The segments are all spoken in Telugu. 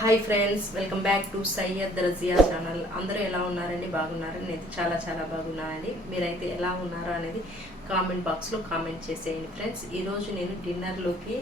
Hi friends welcome back to Syed Razia channel. అందరూ ఎలా ఉన్నారండి? బాగున్నారని నేనైతే చాలా చాలా బాగున్నానండి. మీరైతే ఎలా ఉన్నారో అనేది కామెంట్ బాక్స్లో కామెంట్ చేసేయండి ఫ్రెండ్స్. ఈరోజు నేను డిన్నర్లోకి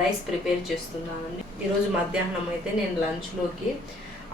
రైస్ ప్రిపేర్ చేస్తున్నానండి. ఈరోజు మధ్యాహ్నం అయితే నేను లంచ్లోకి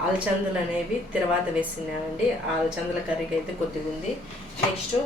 ఆల్చందులు అనేవి తర్వాత వేసినానండి ఆల్చందుల కర్రీకి అయితే కొద్దిగా ఉంది. నెక్స్ట్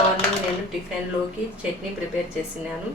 మార్నింగ్ నేను టిఫిన్లోకి చట్నీ ప్రిపేర్ చేసినాను.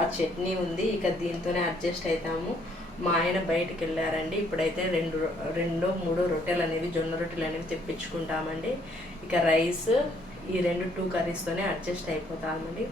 ఆ చట్నీ ఉంది. ఇక దీంతోనే అడ్జస్ట్ అవుతాము. మా ఆయన బయటికి వెళ్ళారండి ఇప్పుడైతే రెండు రెండో మూడో రొట్టెలు అనేవి జొన్న రొట్టెలు అనేవి తెప్పించుకుంటామండి. ఇక రైస్ ఈ రెండు టూ కర్రీస్తోనే అడ్జస్ట్ అయిపోతామండి.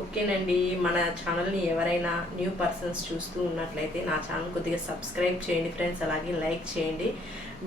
ఓకేనండి. మన ఛానల్ని ఎవరైనా న్యూ పర్సన్స్ చూస్తూ ఉన్నట్లయితే నా ఛానల్ కొద్దిగా సబ్స్క్రైబ్ చేయండి ఫ్రెండ్స్. అలాగే లైక్ చేయండి.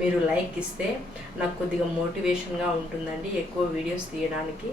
మీరు లైక్ ఇస్తే నాకు కొద్దిగా మోటివేషన్గా ఉంటుందండి ఎక్కువ వీడియోస్ తీయడానికి.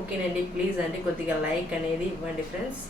ఓకేనండి. ప్లీజ్ అండి. కొద్దిగా లైక్ అనేది ఇవ్వండి ఫ్రెండ్స్.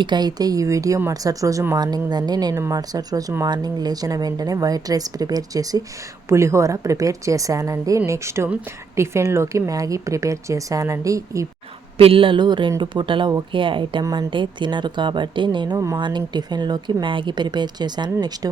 ఇక అయితే ఈ వీడియో మరుసటి రోజు మార్నింగ్ దండి నేను మరుసటి రోజు మార్నింగ్ లేచిన వెంటనే వైట్ రైస్ ప్రిపేర్ చేసి పులిహోర ప్రిపేర్ చేశానండి. నెక్స్ట్ టిఫిన్లోకి మ్యాగీ ప్రిపేర్ చేశానండి. ఈ పిల్లలు రెండు పూటల ఒకే ఐటెం అంటే తినరు కాబట్టి నేను మార్నింగ్ టిఫిన్లోకి మ్యాగీ ప్రిపేర్ చేశాను. నెక్స్ట్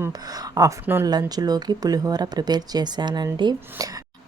ఆఫ్టర్నూన్ లంచ్లోకి పులిహోర ప్రిపేర్ చేశానండి.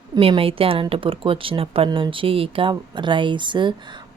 మేమైతే అనంతపూర్కు వచ్చినప్పటి నుంచి ఇక రైస్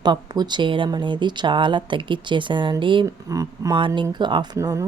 పప్పు చేయడం అనేది చాలా తగ్గించేసానండి మార్నింగ్ ఆఫ్టర్నూన్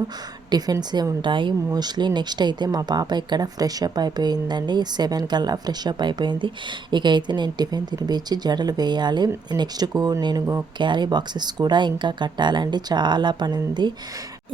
టిఫిన్సే ఉంటాయి. మోస్ట్లీ నెక్స్ట్ అయితే మా పాప ఇక్కడ ఫ్రెష్ అప్ అయిపోయిందండి. సెవెన్ కల్లా ఫ్రెష్ అప్ అయిపోయింది. ఇక అయితే నేను టిఫిన్ తినిపించి జడలు వేయాలి. నెక్స్ట్ నేను క్యారీ బాక్సెస్ కూడా ఇంకా కట్టాలండి. చాలా పని ఉంది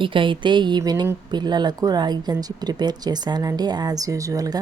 ఇక అయితే ఈవినింగ్ పిల్లలకు రాగి గంజి ప్రిపేర్ చేశానండి. యాజ్ యూజువల్గా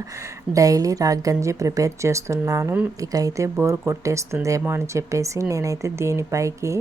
డైలీ రాగి గంజి ప్రిపేర్ చేస్తున్నాను. ఇక అయితే బోర్ కొట్టేస్తుందేమో అని చెప్పేసి నేనైతే దీనిపైకి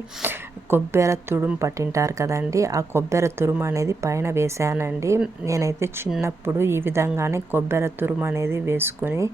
కొబ్బరి తుడుము పట్టింటారు కదండి. ఆ కొబ్బరి తురుము అనేది పైన వేసానండి. నేనైతే చిన్నప్పుడు ఈ విధంగానే కొబ్బరి తురుము అనేది వేసుకొని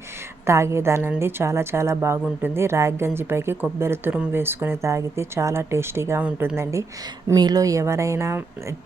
తాగేదానండి. చాలా చాలా బాగుంటుంది. రాగి గంజి పైకి కొబ్బరి తురుము వేసుకొని తాగితే చాలా టేస్టీగా ఉంటుందండి. మీలో ఎవరైనా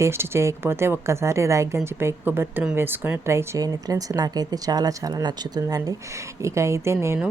టేస్ట్ చేయకపోతే ఒక్కసారి రాగి గంజి పైకి కొబ్బరి తురుము వేసుకొని ట్రై చేయండి ఫ్రెండ్స్. నాకైతే చాలా చాలా నచ్చుతుందండి. ఇక అయితే నేను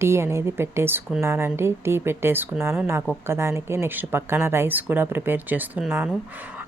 టీ అనేది పెట్టేసుకున్నానండి. టీ పెట్టేసుకున్నాను. నాకు ఒక్కదానికి నెక్స్ట్ పక్కన రైస్ కూడా ప్రిపేర్ చేస్తున్నాను.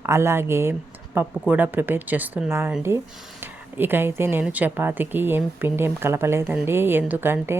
అలాగే పప్పు కూడా ప్రిపేర్ చేస్తున్నానండి. ఇక అయితే నేను చపాతీకి ఏం పిండి ఏం కలపలేదండి. ఎందుకంటే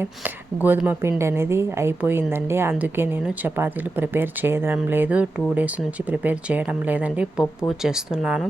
గోధుమ పిండి అనేది అయిపోయిందండి. అందుకే నేను చపాతీలు ప్రిపేర్ చేయడం లేదు. టూ డేస్ నుంచి ప్రిపేర్ చేయడం లేదండి. పప్పు చేస్తున్నాను.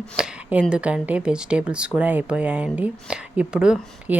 ఎందుకంటే వెజిటేబుల్స్ కూడా అయిపోయాయండి. ఇప్పుడు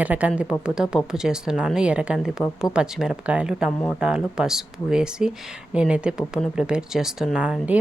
ఎర్రకంది పప్పుతో పప్పు చేస్తున్నాను. ఎర్రకంది పప్పు పచ్చిమిరపకాయలు టమోటాలు పసుపు వేసి నేనైతే పప్పును ప్రిపేర్ చేస్తున్నానండి.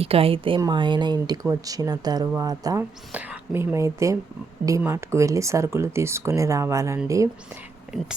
ఇక అయితే మా ఆయన ఇంటికి వచ్చిన తరువాత మేమైతే డిమార్ట్కి వెళ్ళి సరుకులు తీసుకొని రావాలండి.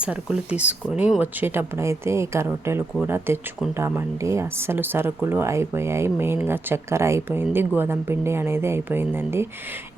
సరుకులు తీసుకొని వచ్చేటప్పుడు అయితే ఇక రొట్టెలు కూడా తెచ్చుకుంటామండి. అస్సలు సరుకులు అయిపోయాయి. మెయిన్గా చక్కెర అయిపోయింది గోధుమ పిండి అనేది అయిపోయిందండి.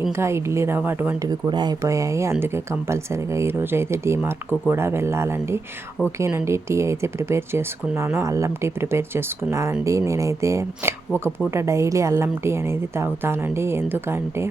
ఇంకా ఇడ్లీ రవ్వ అటువంటివి కూడా అయిపోయాయి. అందుకే కంపల్సరీగా ఈరోజు అయితే డీమార్ట్కు కూడా వెళ్ళాలండి. ఓకేనండి టీ అయితే ప్రిపేర్ చేసుకున్నాను. అల్లం టీ ప్రిపేర్ చేసుకున్నానండి. నేనైతే ఒక పూట డైలీ అల్లం టీ అనేది తాగుతానండి. ఎందుకంటే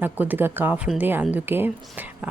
నాకు కొద్దిగా కాఫ్ ఉంది. అందుకే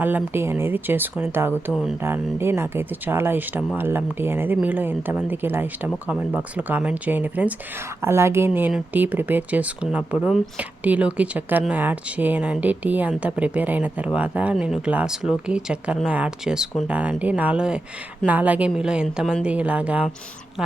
అల్లం టీ అనేది చేసుకొని తాగుతూ ఉంటాను. అండి. నాకైతే చాలా ఇష్టము అల్లం టీ అనేది. మీలో ఎంతమందికి ఇలా ఇష్టమో కామెంట్ బాక్స్లో కామెంట్ చేయండి ఫ్రెండ్స్. అలాగే నేను టీ ప్రిపేర్ చేసుకున్నప్పుడు టీలోకి చక్కెరను యాడ్ చేయనండి. టీ అంతా ప్రిపేర్ అయిన తర్వాత నేను గ్లాసులోకి చక్కెరను యాడ్ చేసుకుంటానండి. నాలో నాలాగే మీలో ఎంతమంది ఇలాగా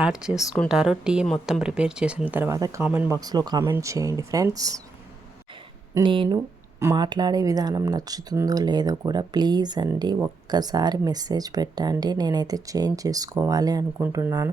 యాడ్ చేసుకుంటారో టీ మొత్తం ప్రిపేర్ చేసిన తర్వాత కామెంట్ బాక్స్లో కామెంట్ చేయండి ఫ్రెండ్స్. నేను మాట్లాడే విధానం నచ్చుతుందో లేదో కూడా ప్లీజ్ అండి. ఒక్కసారి మెసేజ్ పెట్టండి నేనైతే చేంజ్ చేసుకోవాలి అనుకుంటున్నాను.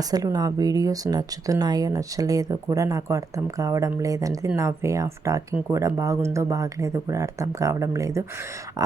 అసలు నా వీడియోస్ నచ్చుతున్నాయో నచ్చలేదో కూడా నాకు అర్థం కావడం లేదండి నా వే ఆఫ్ టాకింగ్ కూడా బాగుందో బాగలేదో కూడా అర్థం కావడం లేదు.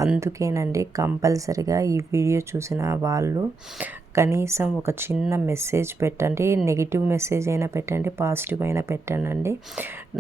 అందుకేనండి కంపల్సరిగా ఈ వీడియో చూసిన వాళ్ళు కనీసం ఒక చిన్న మెసేజ్ పెట్టండి నెగిటివ్ మెసేజ్ అయినా పెట్టండి పాజిటివ్ అయినా పెట్టండి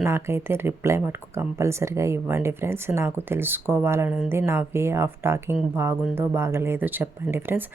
నాకైతే రిప్లై మటుకు కంపల్సరిగా ఇవ్వండి ఫ్రెండ్స్. నాకు తెలుసుకోవాలని ఉంది నా వే ఆఫ్ టాకింగ్ బాగుంది బాగలేదో చెప్పండి ఫ్రెండ్స్.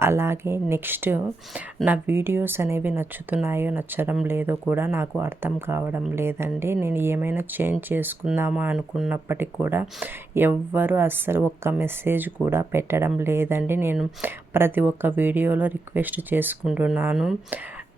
అలాగే నెక్స్ట్ నా వీడియోస్ అనేవి నచ్చుతున్నాయో నచ్చడం లేదో కూడా నాకు అర్థం కావడం లేదండి. నేను ఏమైనా చేంజ్ చేసుకుందామా అనుకున్నప్పటికీ కూడా ఎవ్వరు అస్సలు ఒక్క మెసేజ్ కూడా పెట్టడం లేదండి. నేను ప్రతి ఒక్క వీడియోలో రిక్వెస్ట్ చేసుకుంటున్నాను.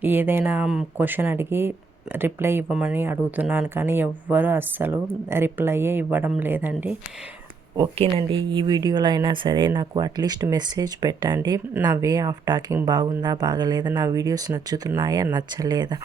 ఏదైనా క్వశ్చన్ అడిగి రిప్లై ఇవ్వమని అడుగుతున్నాను కానీ ఎవ్వరు అస్సలు రిప్లైయే ఇవ్వడం లేదండి. ఓకేనండి ఈ వీడియోలో అయినా సరే నాకు అట్లీస్ట్ మెసేజ్ పెట్టండి. నా వే ఆఫ్ టాకింగ్ బాగుందా బాగలేదా నా వీడియోస్ నచ్చుతున్నాయా నచ్చలేదా?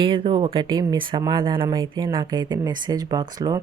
ఏదో ఒకటి మీ సమాధానం అయితే నాకైతే మెసేజ్ బాక్స్లో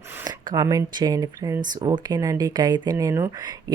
కామెంట్ చేయండి ఫ్రెండ్స్. ఓకేనండి. ఇక అయితే నేను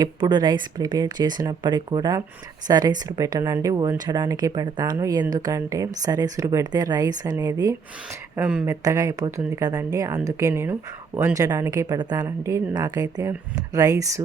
ఎప్పుడు రైస్ ప్రిపేర్ చేసినప్పటికి కూడా సరేసురు పెట్టనండి. ఉంచడానికే పెడతాను. ఎందుకంటే సరేసురు పెడితే రైస్ అనేది మెత్తగా అయిపోతుంది కదండి. అందుకే నేను వంచడానికే పెడతానండి. నాకైతే రైస్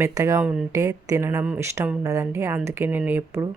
మెత్తగా ఉంటే తినడం ఇష్టం ఉండదండి. అందుకే నేను ఎప్పుడు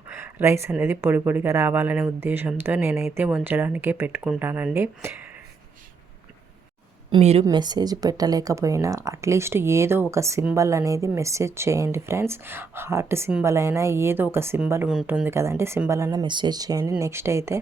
రైస్ అనేది పొడి పొడిగా రావాలనే ఉద్దేశంతో నేనైతే వంచడానికి పెట్టుకుంటానండి. మీరు మెసేజ్ పెట్టలేకపోయినా అట్లీస్ట్ ఏదో ఒక సింబల్ అనేది మెసేజ్ చేయండి ఫ్రెండ్స్. హార్ట్ సింబల్ అయినా ఏదో ఒక సింబల్ ఉంటుంది కదండి సింబల్ అయినా మెసేజ్ చేయండి. నెక్స్ట్ అయితే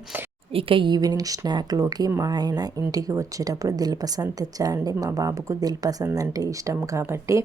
ఇక ఈవినింగ్ స్నాక్లోకి మా ఆయన ఇంటికి వచ్చేటప్పుడు దిల్పసంద్ తెచ్చారండి. మా బాబుకు దిల్పసంద్ అంటే ఇష్టం కాబట్టి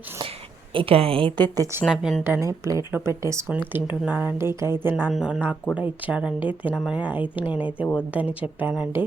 ఇక అయితే తెచ్చిన వెంటనే ప్లేట్లో పెట్టేసుకొని తింటున్నానండి. ఇక అయితే నన్ను నాకు కూడా ఇచ్చాడండి. తినమని అయితే నేనైతే వద్దని చెప్పానండి.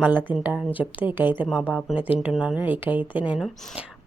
మళ్ళీ తింటానని చెప్తే ఇక అయితే మా బాబుని తింటున్నాను. ఇక అయితే నేను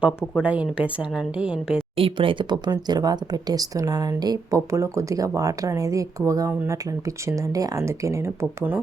పప్పు కూడా ఎనిపేసానండి ఎనిపే ఇప్పుడైతే పప్పును తిరువాత పెట్టేస్తున్నానండి. పప్పులో కొద్దిగా వాటర్ అనేది ఎక్కువగా ఉన్నట్లు అనిపించిందండి. అందుకే నేను పప్పును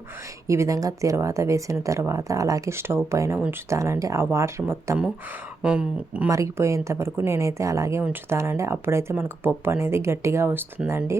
ఈ విధంగా తిరువాత వేసిన తర్వాత అలాగే స్టవ్ పైన ఉంచుతానండి. ఆ వాటర్ మొత్తము మరిగిపోయేంత వరకు నేనైతే అలాగే ఉంచుతానండి. అప్పుడైతే మనకు పప్పు అనేది గట్టిగా వస్తుందండి.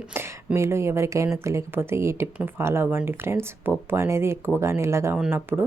మీలో ఎవరికైనా తెలియకపోతే ఈ టిప్ను ఫాలో అవ్వండి ఫ్రెండ్స్. పప్పు అనేది ఎక్కువగా నిల్లగా ఉన్నప్పుడు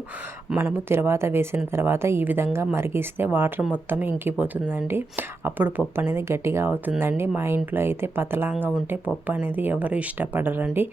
మనము తిరువాత వేసిన తర్వాత ఈ విధంగా మరిగిస్తే వాటర్ మొత్తం ఇంకిపోతుందండి. అప్పుడు పప్పు అనేది గట్టిగా అవుతుందండి. మా ఇంట్లో అయితే పతలాంగా ఉంటే పప్పు అనేది ఎవరు ఇష్టపడరండి.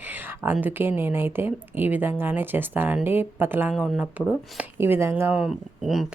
అందుకే నేనైతే ఈ విధంగానే చేస్తానండి. పతలాంగా ఉన్నప్పుడు ఈ విధంగా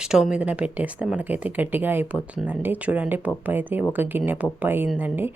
స్టవ్ మీదనే పెట్టేస్తే మనకైతే గట్టిగా అయిపోతుందండి. చూడండి పప్పు అయితే ఒక గిన్నె పప్పు అయిందండి.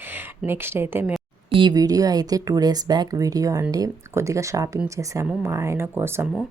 నెక్స్ట్ అయితే మేము ఈ వీడియో అయితే టూ డేస్ బ్యాక్ వీడియో అండి. కొద్దిగా షాపింగ్ చేసాము మా ఆయన కోసము.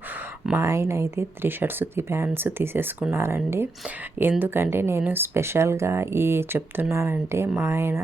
మా ఆయన అయితే త్రీ షర్ట్స్ త్రీ ప్యాంట్స్ తీసేసుకున్నారండి. ఎందుకంటే నేను స్పెషల్గా ఈ చెప్తున్నానంటే మా ఆయన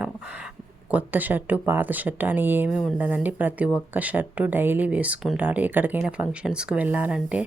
కొత్త షర్టు పాత షర్టు అని ఏమీ ఉండదండి. ప్రతి ఒక్క షర్టు డైలీ వేసుకుంటాడు. ఎక్కడికైనా ఫంక్షన్స్కి వెళ్ళాలంటే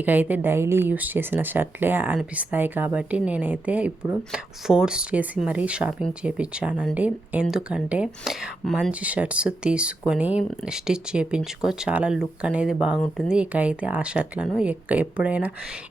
ఇక అయితే డైలీ యూస్ చేసిన షర్ట్లే అనిపిస్తాయి కాబట్టి నేనైతే ఇప్పుడు ఫోర్స్ చేసి మరీ షాపింగ్ చేపించానండి ఎందుకంటే మంచి షర్ట్స్ తీసుకొని స్టిచ్ చేయించుకో చాలా లుక్ అనేది బాగుంటుంది. ఇక అయితే ఆ షర్ట్లను ఎక్క ఎప్పుడైనా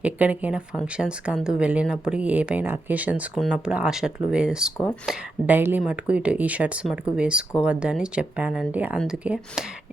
ఎక్కడికైనా ఫంక్షన్స్కి అందు వెళ్ళినప్పుడు ఏవైనా అకేషన్స్కి ఉన్నప్పుడు ఆ షర్ట్లు వేసుకో. డైలీ మటుకు ఇటు ఈ షర్ట్స్ మటుకు వేసుకోవద్దని చెప్పానండి. అందుకే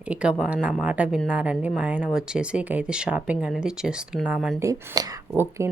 ఇక నా మాట విన్నారండి. మా ఆయన వచ్చేసి ఇక అయితే షాపింగ్ అనేది చేస్తున్నామండి. ఓకే.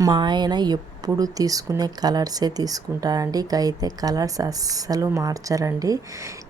మా ఆయన ఎప్పుడు తీసుకునే కలర్సే తీసుకుంటారండి. ఇక అయితే కలర్స్ అస్సలు మార్చరండి.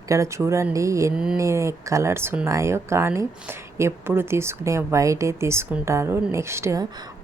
ఇక్కడ చూడండి ఎన్ని కలర్స్ ఉన్నాయో కానీ ఎప్పుడు తీసుకునే వైటే తీసుకుంటారు. నెక్స్ట్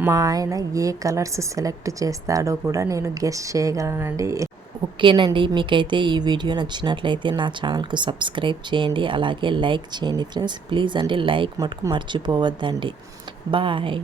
మా ఆయన ఏ కలర్స్ సెలెక్ట్ చేస్తాడో కూడా నేను గెస్ట్ చేయగలనండి. ఓకేనండి. మీకైతే ఈ వీడియో నచ్చినట్లయితే నా ఛానల్కు సబ్స్క్రైబ్ చేయండి. అలాగే లైక్ చేయండి ఫ్రెండ్స్. ప్లీజ్ అండి లైక్ మటుకు మర్చిపోవద్దండి. బాయ్.